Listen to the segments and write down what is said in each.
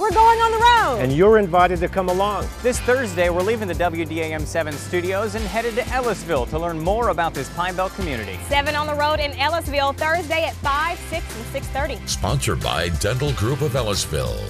We're going on the road. And you're invited to come along. This Thursday, we're leaving the WDAM 7 studios and headed to Ellisville to learn more about this Pine Belt community. 7 on the road in Ellisville Thursday at 5, 6, and 6.30. Sponsored by Dental Group of Ellisville.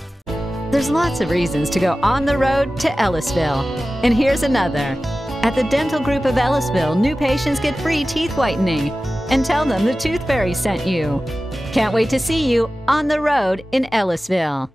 There's lots of reasons to go on the road to Ellisville. And here's another. At the Dental Group of Ellisville, new patients get free teeth whitening. And tell them the Tooth Fairy sent you. Can't wait to see you on the road in Ellisville.